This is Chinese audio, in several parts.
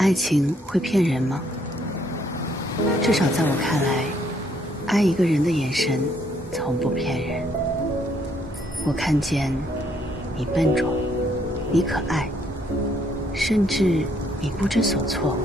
爱情会骗人吗？至少在我看来，爱一个人的眼神从不骗人。我看见你笨拙，你可爱，甚至你不知所措。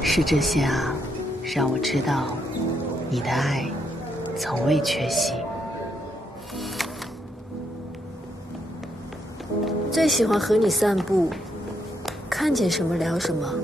是这些啊，让我知道你的爱从未缺席。最喜欢和你散步，看见什么聊什么。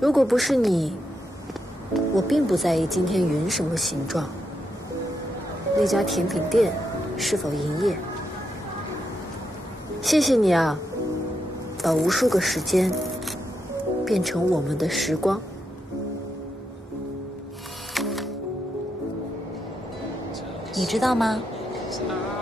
如果不是你，我并不在意今天云什么形状，那家甜品店是否营业。谢谢你啊，把无数个时间变成我们的时光。你知道吗？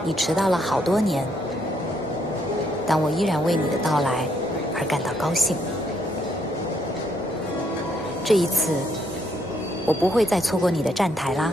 你迟到了好多年。但我依然为你的到来而感到高兴。这一次，我不会再错过你的站台啦。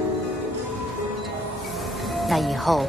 那以后，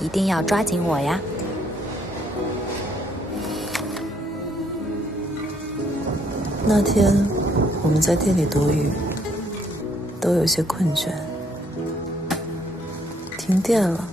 一定要抓紧我呀！那天我们在店里躲雨，都有些困倦。停电了，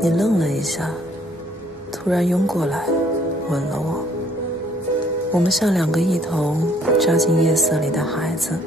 你愣了一下。突然拥过来，吻了我。我们像两个一同扎进夜色里的孩子。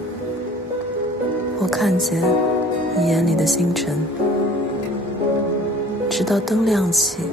我看见你眼里的星辰，直到灯亮起，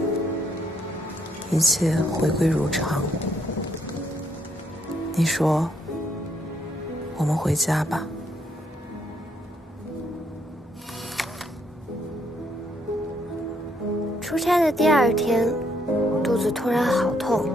一切回归如常。你说：“我们回家吧。”出差的第二天。肚子突然好痛，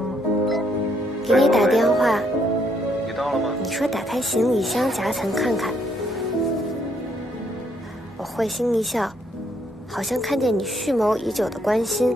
给你打电话。你到了吗？你说打开行李箱夹层看看。我会心一笑，好像看见你蓄谋已久的关心，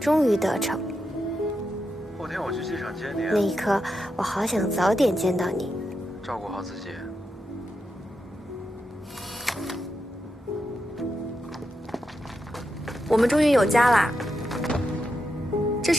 终于得逞。后天我去机场接你。那一刻，我好想早点见到你。照顾好自己。我们终于有家啦！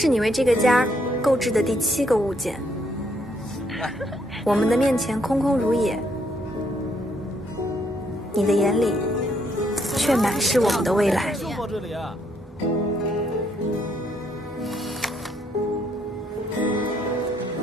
这是你为这个家购置的第七个物件。我们的面前空空如也，你的眼里却满是我们的未来。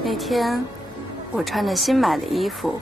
那天，我穿着新买的衣服，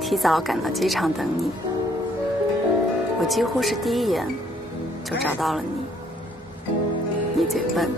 提早赶到机场等你。我几乎是第一眼就找到了你。嘴笨，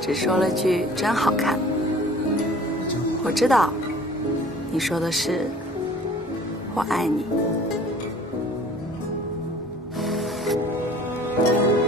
只说了句“真好看”。我知道，你说的是“我爱你”。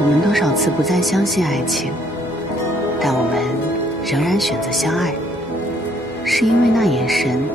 我们多少次不再相信爱情，但我们仍然选择相爱，是因为那眼神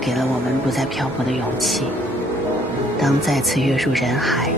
给了我们不再漂泊的勇气。当再次跃入人海，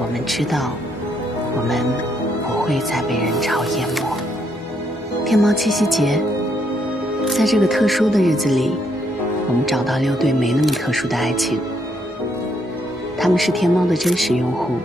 我们知道，我们。不会再被人潮淹没。天猫七夕节，在这个特殊的日子里，我们找到六对没那么特殊的爱情。他们是天猫的真实用户，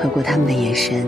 透过他们的眼神，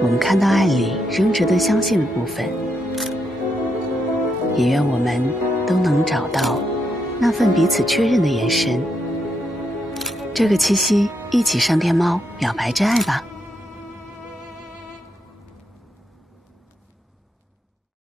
我们看到爱里仍值得相信的部分。也愿我们都能找到那份彼此确认的眼神。这个七夕，一起上天猫表白真爱吧。